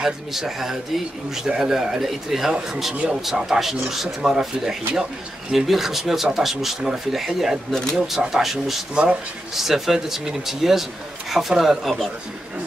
هذه المساحة هذه يوجد على على اثرها 519 مستثمره فلاحية. من بين 519 مستثمره فلاحية عندنا 119 مستثمره استفادت من امتياز حفر الآبار.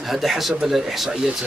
هذا حسب الإحصائيات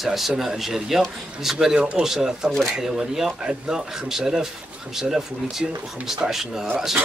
تاع السنة الجارية. بالنسبة لرؤوس الثروة الحيوانية عندنا 5000 5215 رأس.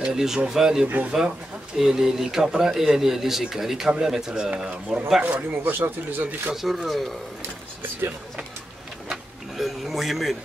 لي زوفان لي بوفان اي لي لي كابرا اي لي لي زيكا لي كامله متر مربع علي مباشره les indicateurs المهمين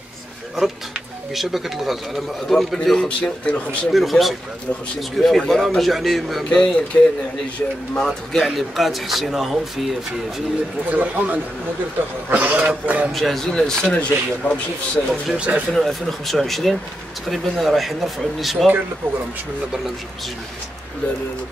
ربط بشبكة الغاز. على ما اظن باللي 52 52 52 52 في برامج يعني كاين كاين يعني المناطق كاع اللي بقات حسيناهم في في في الله يرحم عند مدير آخر. مجهزين للسنة الجاية. مبرمجين في 2025 تقريبا رايحين نرفعوا النسبة. كاين ال programme؟ مش من برنامج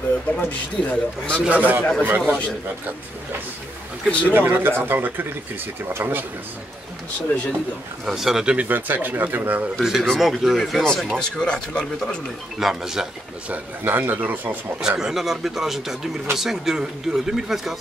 البرنامج الجديد؟ هذا. برنامج حسينا في العام 2024 2024 عطاونا كل l'électricité ما عطاوناش الغاز السنة الجديده سنة 2025 شنو يعطيونا c'est le manque de financement est-ce que راحت في ال arbitrage ولا لا؟ لا مازال مازال. إحنا عندنا le recensement parce que حنا كامل. ال arbitrage نتاع 2025 نديروه نديروه 2024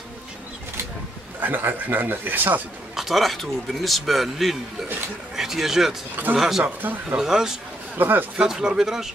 إحنا إحنا عندنا احصائي اقترحتوا بالنسبة للاحتياجات. الغاز. اقترحنا. الغاز. الغاز فات في الاربيتراج؟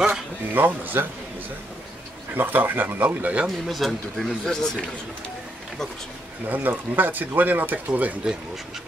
راح. نو مازال مازال. إحنا اقترحناه من الولايه مي مازال. باكوس إحنا عندنا من بعد سيد الوالي نعطيك توضيح مديح مش مشكل.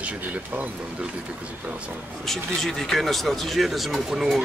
تجي لي با نديرو دي كيكوز اوبيراسيون ماشي دي جي دي كاينة استراتيجية لازم نكونوا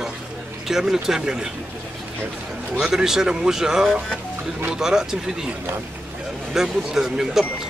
كامل متفاهمين عليها. وهذه الرسالة موجهة للمدراء التنفيذيين. لابد من ضبط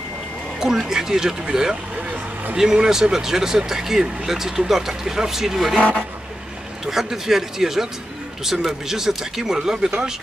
كل احتياجات الولايه بمناسبة جلسات التحكيم التي تدار تحت اشراف السيد الوالي تحدد فيها الاحتياجات تسمى بجلسة التحكيم ولا ال arbitrage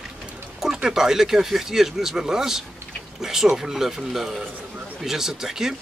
كل قطاع اذا كان في احتياج بالنسبة للغاز نحصوه في ال- في ال- في جلسة التحكيم.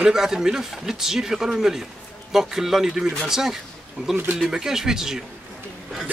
ونبعث الملف للتسجيل في قانون المالية. donc l'année 2025 نظن باللي ما كانش فيه تسجيل.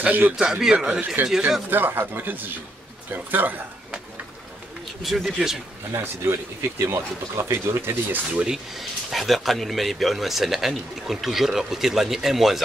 لأنه التعبير على كان كان الاحتياجات اقتراحات ما كان تسجيل. كان اقتراحات مسيو دي بي اس بي أنا سيدي الولي ايفيكتيفمون دوك لا فيدوريت هذه هي سيدي الولي تحضير قانون المالي بعنوان سنه ان يكون توجور اوتي دو لاني ان موان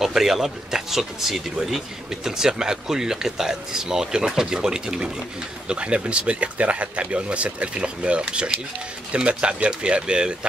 أو بريالابل تحت سلطة السيد الولي بالتنسيق مع كل قطاع اسمه تونون دي بوليتيك بيبليك دونك حنا بالنسبة للاقتراحات تاع بعنوان سنة 2025 تم التعبير فيها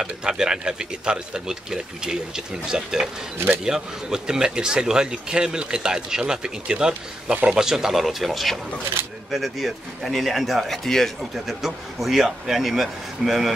التعبير عنها في إطار المذكرة التوجيهية اللي جت من وزارة المالية وتم إرسالها لكامل القطاعات إن شاء الله في انتظار l'approbation تاع la loi de finances إن شاء الله. البلديات يعني اللي عندها احتياج أو تذبذب وهي يعني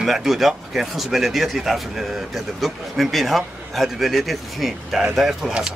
معدودة. كاين خمس بلديات اللي تعرف التذبذب. من بينها هذه البلديات الاثنين تاع دائرة ولهاصة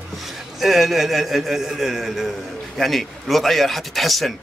ال- ال- ال- ال- ال- ال- ال- يعني الوضعية راح تتحسن.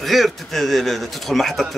غير تدخل محطة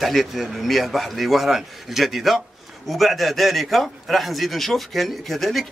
تحلية المياه البحر لوهران الجديدة وبعد ذلك راح نزيد نشوف كذلك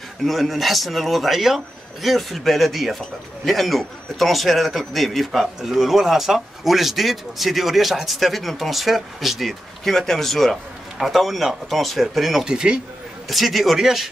نحسن الوضعية غير في البلدية فقط. لأنه ال transfert هذاك القديم يبقى ال- الولهاصه والجديد سيدي أورياش راح تستفيد من transfert جديد. كما تمزورة. عطاو لنا transfert pré-notifié سيدي أورياش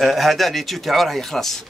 آه، هذا اللي تيو تاعو راهي خلاص؟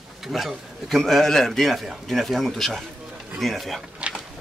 كم آه لا بدينا فيها. بدينا فيها منذ شهر. بدينا فيها.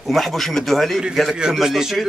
وما حبوش يمدوها لي قال لك كمل لي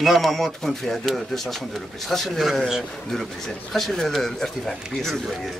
normalement تكون فيها deux deux stations de reprise خاص de reprise خاص ال- ال- الارتفاع كبير سيدي. الوالي.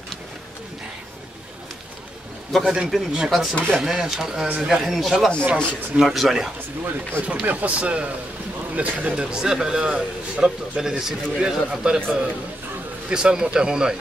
donc هذه من النقاط السوداء. هنايا إن شاء الله اللي راح إن شاء الله نركزوا عليها. ما يخص كنا تحدثنا بزاف على ربط بلديه سيدي ورياش عن طريق اتصال موتا هوناي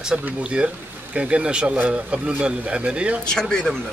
حسب المدير كان قالنا إن شاء الله قبلوا لنا العملية شحال بعيدة منا؟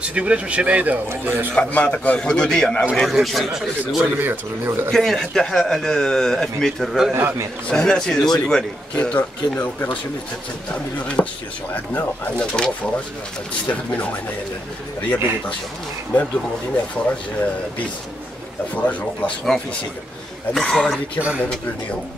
سيدي وليد ماشي بعيدة واحد المناطق الحدوديه مع ولاية الوشم سلميات ولا مية ولا كاين حتى ح- ال- 1000 متر. 1000 متر. هنا سيدي الوالي. كاين كاين اوبيراسيون اللي تعمل غير السيتياسيون عندنا عندنا دروا فوراج تستافد منهم هنايا الريابيليتاسيون ميم دو موندينا فوراج بيز فوراج رومبلاسمون رونفيسي هذا الفوراج اللي كي رانا نبنيهم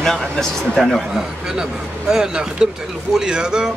هنا عندنا السيستم تاعنا وحدنا أنا أنا خدمت على الفولي هذا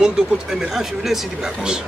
منذ كنت امين عام في ولايه سيدي بالعباس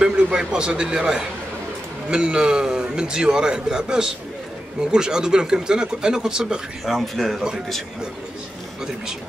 ميم لو باي باس هذا اللي رايح من من تزيوها رايح بالعباس ما نقولش عادوا بالهم كلمه أنا أنا كنت سباق فيه راهم في لاتريبيسيون لاتريبيسيون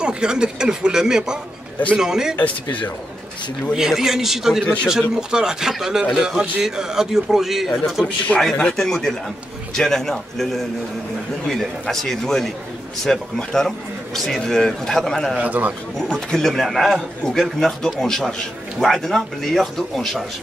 دونك عندك 1000 ولا 100 با من هونين اس تي بي زيرو يعني شي تدير ما كاينش هذا المقترح تحط على اديو بروجي عيطنا حتى المدير العام جانا هنا للولايه مع السيد الوالي السابق المحترم والسيد كنت حاضر معنا حاضر معك. و- وتكلمنا معاه وقال لك ناخذوا اون شارج. وعدنا باللي ياخذوا اون شارج.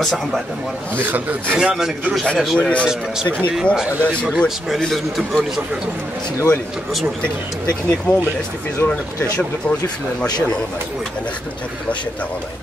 بصح من بعد مورا اللي خلات حنا ما نقدروش علاش تكنيكمون هذا سي الوالي اسمح لي لازم نتبعوا لي زافير سي الوالي اسمح لي. تك- تكنيكمون من الاستيفيزور أنا كنت شاب دو بروجي في لاشين اونلاين أنا خدمت هذيك لاشين تاع اونلاين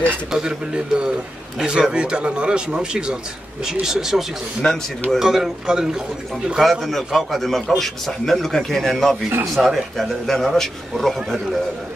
من الاستيفيزور قادر باللي ال- لي زافي تاع لا نراش ماهمش اكزاكت ماشي سيونس اكزاكت مام سي قادر قادر نلقاو قادر نلقاو قادر ما نلقاوش بصح ميم لو كان كاين ان نافي صريح تاع لا نراش ونروحوا بهذا ال- ال-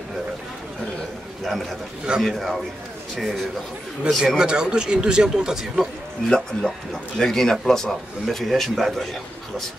ال- العمل هذا ما- تعاودوش ان دوزيام طونتاتيف نو. لا لا لا. لا لقينا بلاصة ما فيهاش نبعدوا عليها. خلاص.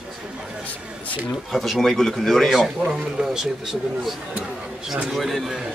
خاطر هما يقول لك لوريون وراهم السيد السيد النواب.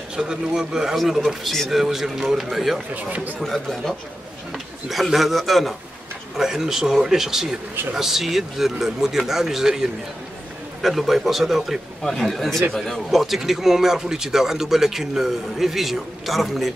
السيد النواب. عاونوا نضرب في السيد وزير الموارد المائية. يكون عندنا هنا الحل هذا أنا. رايحين نسهروا عليه شخصيا. مع السيد المدير العام للجزائريه المياه. هذا لو باي باس هذا قريب. بون تكنيكمون ما يعرفوا اللي تداو عنده بالكين اون فيزيون تعرف منين؟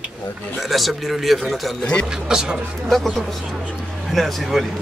على حسب لي رولياف هنا تاع ال- اسهر إحنا سيد وليد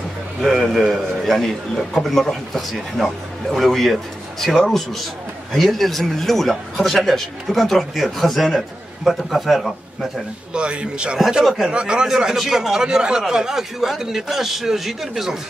يعني قبل ما نروح للتخزين إحنا الأولويات. سي لا ريسورس. هي اللي لازم الأولى. خاطر علاش؟ لو كان تروح دير خزانات بعد تبقى فارغة مثلا. والله مش عارف هذا ما كان. راني راح نبقى راني راح. نبقى معاك في واحد النقاش جدال بيزنطي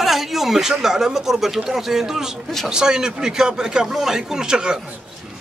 راه اليوم إن شاء الله على ما قرب 31 دوز صاي نو بلي كاب كابلون راح يكون شغال.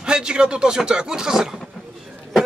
هاي تجيك لا دوتاسيون تاعك وين تخزنها؟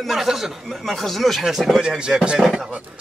ما نخزن ما نخزنوش إحنا سيد ولي هكذاك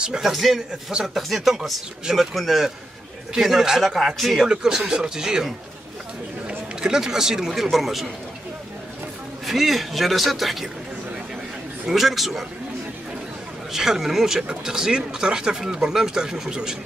التخزين فتره التخزين تنقص لما تكون آه، كاين علاقة عكسية. نقول لك رسم استراتيجية. تكلمت مع السيد مدير البرمجة. فيه جلسات تحكيم. نوجه لك سؤال. شحال من منشأة التخزين اقترحتها في البرنامج تاع 2025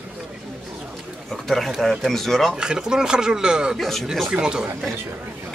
اقترحنا تاع تمزورة؟ يا أخي نقدروا نخرجوا ال- les documents تاعهم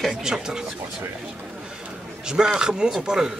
كاين chapitre جماعة خموا en parallèle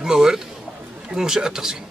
الموارد ومنشآت التخزين.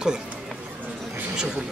تفضل. نشوفوا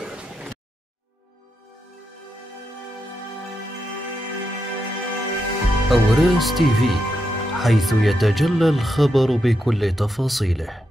أوراس تي في. حيث يتجلى الخبر بكل تفاصيله.